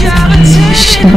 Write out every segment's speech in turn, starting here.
nation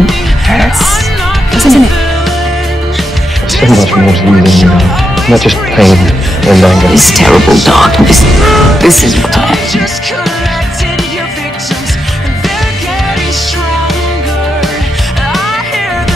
hurts, doesn't it? It's so much more to you than you know. Not just pain and anger. This terrible darkness. This is what I am.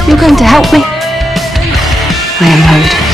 You're going to help me? I am owed.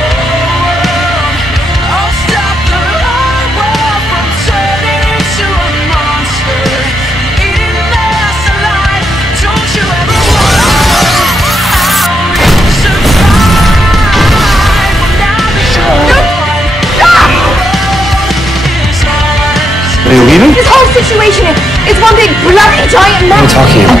Are you leaving? This whole situation is, is one big bloody giant What are you talking about?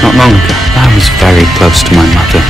Not long ago, I was very close to my mother.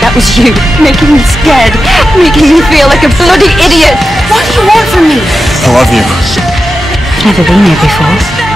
That was you, making me scared, making me feel like a bloody idiot. What do you want from me? I love you. Never been here before.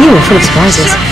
You were full of surprises.